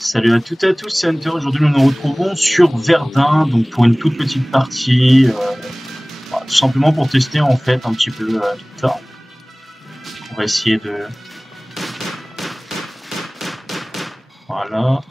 Salut à toutes et à tous, c'est Hunter. Aujourd'hui, nous nous retrouvons sur Verdun, donc pour une toute petite partie, euh, bah, tout simplement pour tester en fait un petit peu euh, tout ça. On va essayer de. Voilà.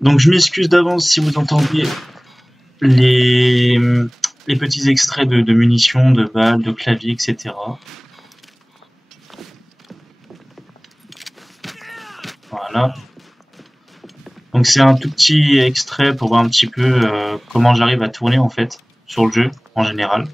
Donc, je m'excuse d'avance si vous entendez les, petits extraits de, de munitions, de balles, de claviers, etc. Voilà. Donc c'est un tout petit extrait pour voir un petit peu euh, comment j'arrive à tourner en fait sur le jeu en général.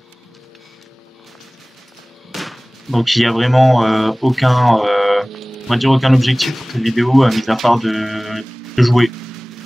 Donc il n'y a vraiment euh, aucun, euh, on aucun objectif pour cette vidéo, mis à part de, de, jouer,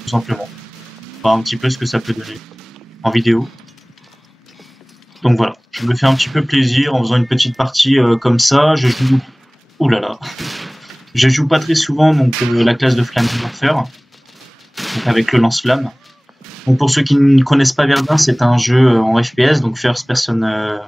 tout simplement. Voir un petit peu ce que ça peut donner en vidéo. Donc voilà, je me fais un petit peu plaisir en faisant une petite partie comme ça. Je joue... Ouh là là je joue pas très souvent donc euh, la classe de Warfare, donc avec le lance-flamme. Donc pour ceux qui ne connaissent pas Verdun, c'est un jeu euh, en FPS, donc first person euh,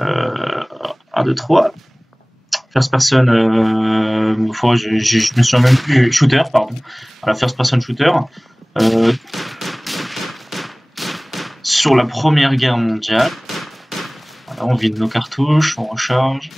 euh, 1, 2, 3. First person, euh, je, je, je, me souviens même plus, shooter, pardon. Voilà, first person shooter. Euh, sur la première guerre mondiale. Voilà, on vide nos cartouches, on recharge.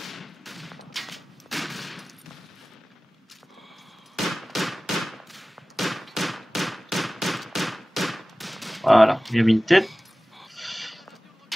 Voilà, il a mis une tête.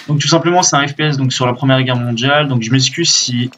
Donc tout simplement c'est un FPS donc sur la première guerre mondiale. Donc je m'excuse si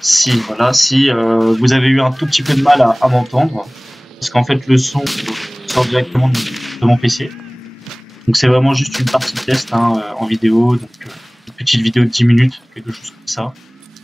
si voilà si euh, vous avez eu un tout petit peu de mal à, m'entendre parce qu'en fait le son sort directement de, mon PC. Donc c'est vraiment juste une partie de test hein, en vidéo, donc euh, une petite vidéo de 10 minutes, quelque chose comme ça.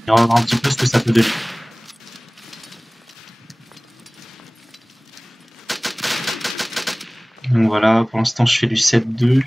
Et on va voir un petit peu ce que ça peut donner. Donc voilà, pour l'instant je fais du 7-2.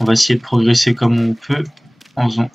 On va essayer de progresser comme on peut en faisant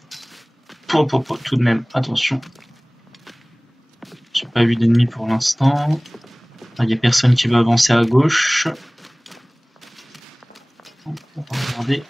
tout de même, attention. J'ai pas vu d'ennemis pour l'instant. Il n'y a personne qui veut avancer à gauche. On va regarder.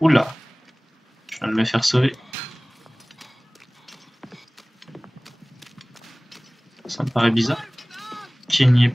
Oula Je viens de me faire sauver. Ça me paraît bizarre. Qu'il n'y ait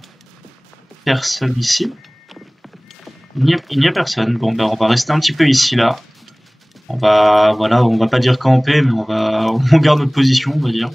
personne ici. Il n'y a, personne. Bon, ben on va rester un petit peu ici là. On va, voilà, on va pas dire camper, mais on va, on garde notre position, on va dire.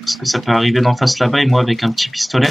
Parce que ça peut arriver d'en face là-bas et moi avec un petit pistolet,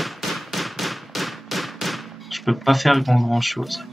je peux pas faire grand, grand chose.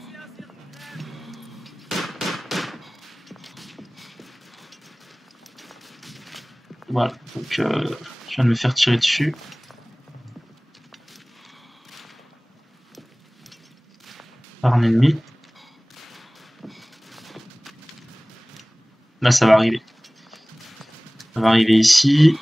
Donc euh, je viens de me faire tirer dessus. Par un ennemi. Là, ça va arriver. Ça va arriver ici.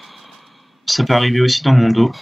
Ça peut arriver aussi dans mon dos.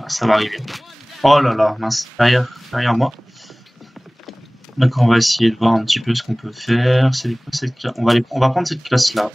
Ah, ça va arriver. Oh là là, mince, derrière, derrière moi. Donc on va essayer de voir un petit peu ce qu'on peut faire. Cette on va on va prendre cette classe là.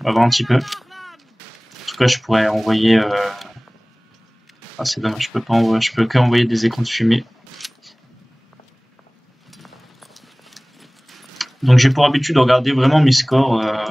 On va voir un petit peu. En tout cas, je pourrais envoyer. Euh... Ah c'est dommage, je peux pas envoyer, je peux que envoyer des écrans de fumée. Donc j'ai pour habitude de regarder vraiment mes scores euh...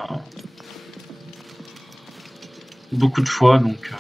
beaucoup de fois, donc euh,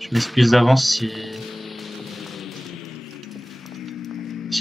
je m'excuse d'avance si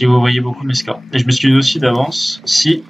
si vous voyez beaucoup mes scores. Et je m'excuse aussi d'avance si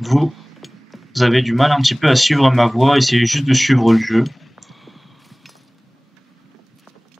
vous, avez du mal un petit peu à suivre ma voix, essayez juste de suivre le jeu.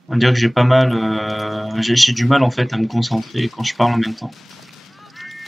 On dirait que j'ai pas mal, euh, j'ai du mal en fait à me concentrer quand je parle en même temps.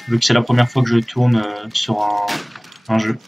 Vu que c'est la première fois que je tourne euh, sur un, un jeu.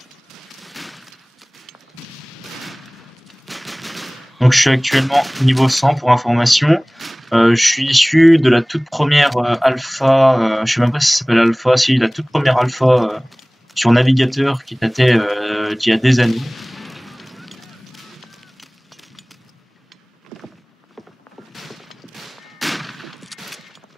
Je suis actuellement niveau 100 pour information. Euh, je suis issu de la toute première euh, alpha, euh, je sais même pas si ça s'appelle alpha, si la toute première alpha euh, sur navigateur qui datait d'il y a des années.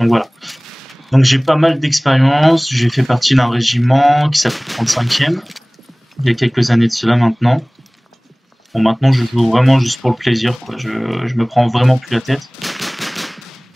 Donc voilà. Donc j'ai pas mal d'expérience, j'ai fait partie d'un régiment qui s'appelle 35e il y a quelques années de cela maintenant. Bon, maintenant, je joue vraiment juste pour le plaisir, quoi. Je, je me prends vraiment plus la tête.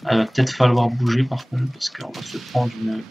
Va peut-être falloir bouger, par contre, parce qu'on va se prendre une...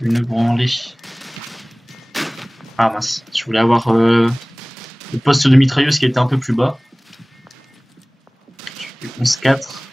Une branlée. Ah mince, je voulais avoir euh, le poste de mitrailleuse qui était un peu plus bas. Je fais 11-4.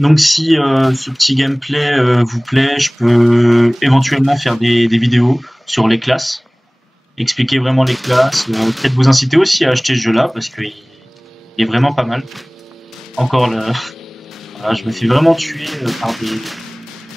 Donc si euh, ce petit gameplay euh, vous plaît, je peux éventuellement faire des, vidéos sur les classes, expliquer vraiment les classes, euh, peut-être vous inciter aussi à acheter ce jeu-là parce qu'il est vraiment pas mal. Encore là, je me fais vraiment tuer par des,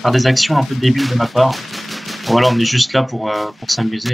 par des actions un peu débiles de ma part. Voilà, on est juste là pour, pour s'amuser.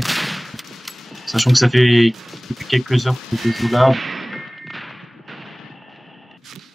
Sachant que ça fait depuis quelques heures que je joue là.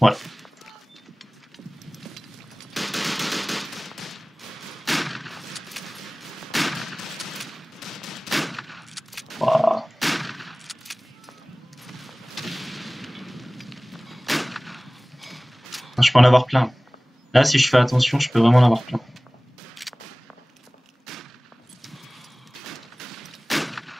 Voilà. Je peux en avoir plein. Là, si je fais attention, je peux vraiment en avoir plein.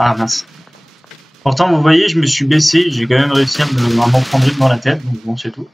Ah mince. Pourtant, vous voyez, je me suis baissé, j'ai quand même réussi à m'en prendre une dans la tête, donc bon, c'est tout.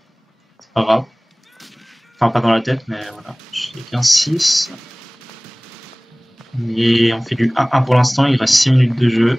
C'est pas grave. Enfin, pas dans la tête, mais voilà. J'ai 15-6. Et on fait du 1-1 pour l'instant, il reste 6 minutes de jeu.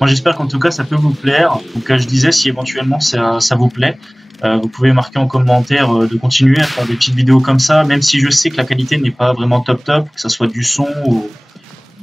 Moi j'espère qu'en tout cas ça peut vous plaire. Donc je disais si éventuellement ça, vous plaît, euh, vous pouvez marquer en commentaire euh, de continuer à faire des petites vidéos comme ça, même si je sais que la qualité n'est pas vraiment top top, que ça soit du son ou,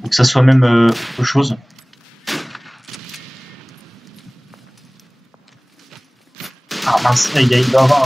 que ça soit même euh, autre chose. Ah mince, il, il doit avoir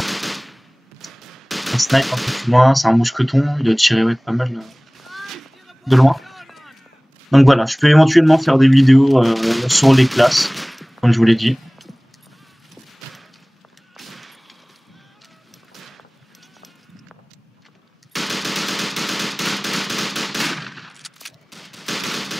un, snipe un peu plus loin, c'est un mousqueton, il doit tirer ouais, pas mal de loin. Donc voilà, je peux éventuellement faire des vidéos euh, sur les classes, comme je vous l'ai dit.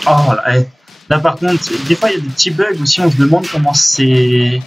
Oh là, eh. là par contre, des fois il y a des petits bugs aussi, on se demande comment c'est...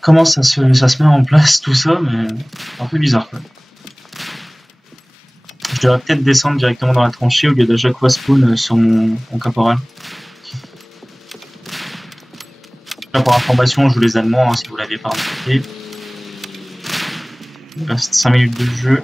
Comment ça se, ça se met en place tout ça, mais un peu bizarre quoi. Je devrais peut-être descendre directement dans la tranchée au lieu de chaque fois spawn sur mon, caporal. Là, pour information, je joue les Allemands, hein, si vous l'avez pas remarqué. Il reste 5 minutes de jeu.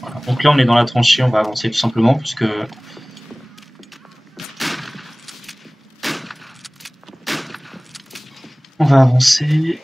Voilà. Donc là, on est dans la tranchée, on va avancer tout simplement, puisque... On va avancer.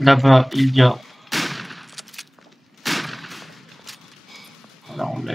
Là-bas, il y a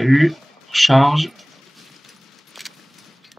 eu. Charge.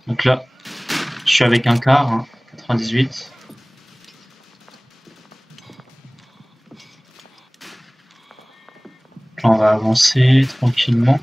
Donc là, je suis avec un quart, 98. Hein, là, on va avancer tranquillement.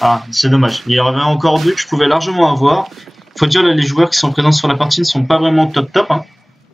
Ah, c'est dommage. Il y en avait encore deux que je pouvais largement avoir. Faut dire, là, les joueurs qui sont présents sur la partie ne sont pas vraiment top top. Hein.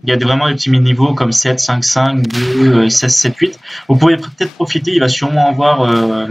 Il y a vraiment des petits niveaux comme 7, 5, 5, 2, 16, 7, 8. Vous pouvez peut-être profiter, il va sûrement avoir euh,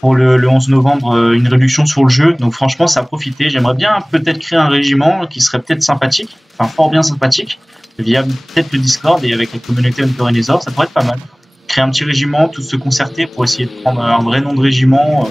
pour le, 11 novembre euh, une réduction sur le jeu. Donc franchement, ça a profité. J'aimerais bien peut-être créer un régiment qui serait peut-être sympathique, enfin fort bien sympathique, via peut-être le Discord et avec la communauté Hunter ça pourrait être pas mal. Créer un petit régiment, tous se concerter pour essayer de prendre un vrai nom de régiment, euh,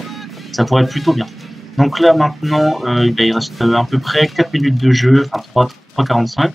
ça pourrait être plutôt bien. Donc là maintenant, il reste à peu près 4 minutes de jeu, enfin 3, 3,45.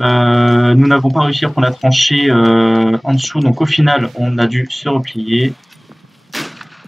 Euh, nous n'avons pas réussi à prendre la tranchée euh, en dessous, donc au final, on a dû se replier.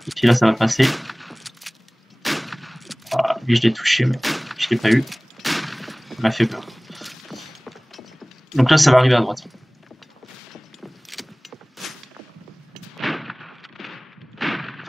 Ici, là, ça va passer. Ah, lui, je l'ai touché, mais je l'ai pas eu. Ça m'a fait peur. Donc là, ça va arriver à droite.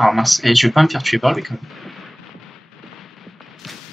Ah mince, et je vais pas me faire tuer par lui quand même.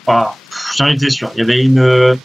Voilà, j'en étais sûr. Il y avait une,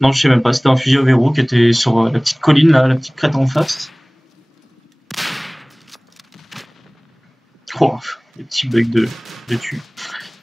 non, je sais même pas. C'était un fusil au verrou qui était sur euh, la petite colline, là, la petite crête en face. Oh, les petits bugs de, de tu.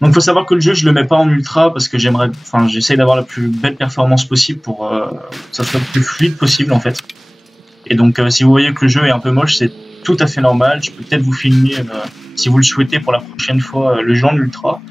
Donc, faut savoir que le jeu, je le mets pas en ultra parce que j'aimerais, enfin, j'essaie d'avoir la plus belle performance possible pour euh, que ça soit le plus fluide possible, en fait. Et donc, euh, si vous voyez que le jeu est un peu moche, c'est tout à fait normal. Je peux peut-être vous filmer, si vous le souhaitez, pour la prochaine fois, le jeu en ultra.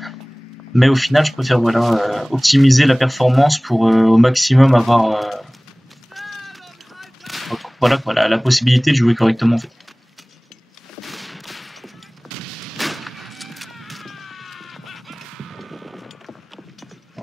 Mais au final, je préfère voilà optimiser la performance pour au maximum avoir voilà quoi, la, possibilité de jouer correctement en fait.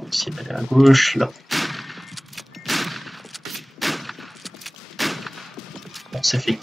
Essayer d'aller à gauche là. Bon, c'est fait.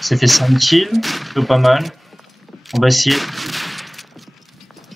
Fait 5 kills, plutôt pas mal. On va essayer.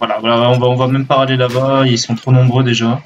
Voilà, voilà on va, on va même pas aller là-bas, ils sont trop nombreux déjà.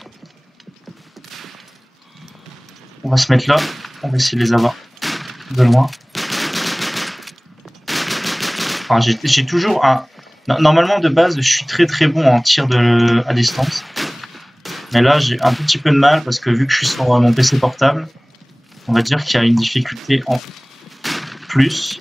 On va se mettre là, on va essayer de les avoir de loin. Enfin, j'ai toujours un... Normalement, de base, je suis très très bon en tir de... à distance. Mais là, j'ai un petit peu de mal parce que vu que je suis sur mon PC portable, on va dire qu'il y a une difficulté en plus.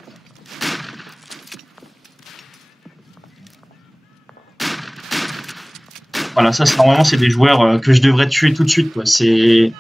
Voilà, ça, normalement, c'est des joueurs euh, que je devrais tuer tout de suite. C'est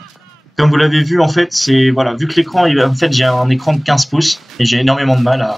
comme vous l'avez vu, en fait, c'est voilà, vu que l'écran, en fait, j'ai un écran de 15 pouces et j'ai énormément de mal à,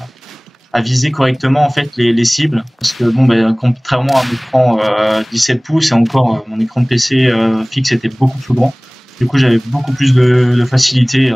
viser correctement en fait les, les cibles parce que bon, ben, contrairement à un écran euh, 17 pouces et encore euh, mon écran de PC euh, fixe était beaucoup plus grand. Du coup, j'avais beaucoup plus de, facilité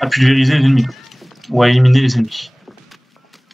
à, pulvériser les ennemis ou à éliminer les ennemis.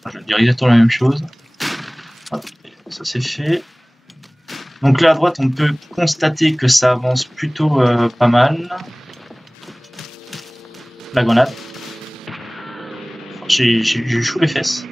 je vais dire exactement la même chose. ça c'est fait. Donc là à droite, on peut constater que ça avance plutôt euh, pas mal. La grenade. J'ai chaud les fesses.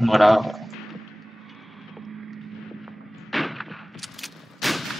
Voilà.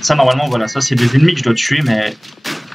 Ça normalement, voilà, ça c'est des ennemis que je dois tuer, mais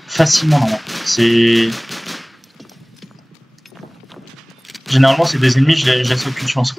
facilement normalement. C'est... Généralement c'est des ennemis, je laisse aucune chance.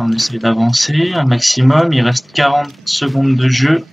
On essaie d'avancer un maximum. Il reste 40 secondes de jeu.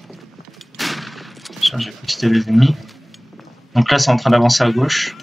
J'ai quitter les ennemis. Donc là, c'est en train d'avancer à gauche.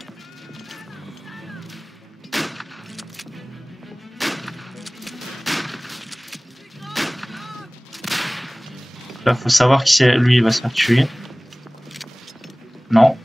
Là, faut savoir qui c'est. Lui, il va se faire tuer. Non.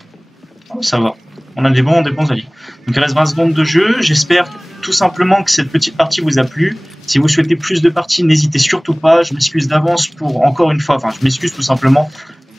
Oh, ça va. On a des bons, des bons alliés. Donc il reste 20 secondes de jeu. J'espère tout simplement que cette petite partie vous a plu. Si vous souhaitez plus de parties, n'hésitez surtout pas. Je m'excuse d'avance pour, encore une fois, enfin, je m'excuse tout simplement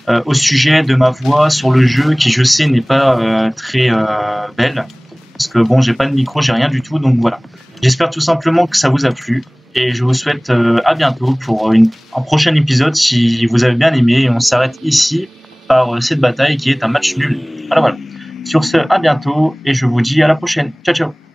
euh, au sujet de ma voix sur le jeu, qui je sais n'est pas euh, très euh, belle. Parce que bon, j'ai pas de micro, j'ai rien du tout, donc voilà. J'espère tout simplement que ça vous a plu. Et je vous souhaite à bientôt pour un prochain épisode si vous avez bien aimé. on s'arrête ici par cette bataille qui est un match nul. Voilà, voilà. Sur ce, à bientôt et je vous dis à la prochaine. Ciao, ciao